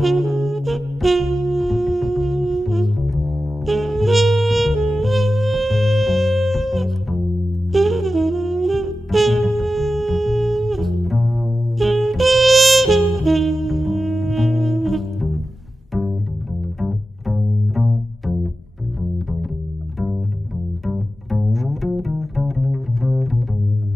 Thank you.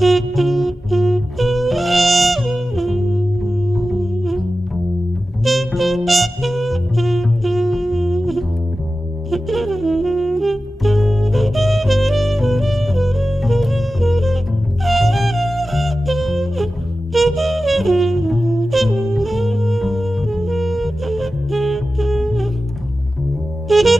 Mm-hmm.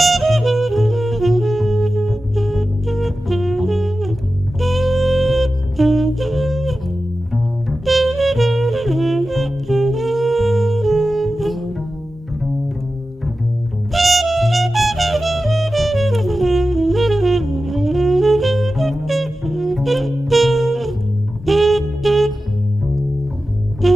Beep, beep, beep.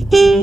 Mm-hmm.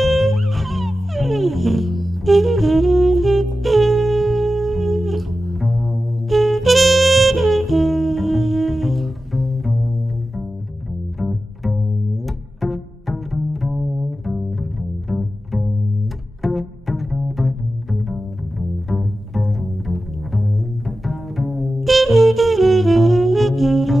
Thank you.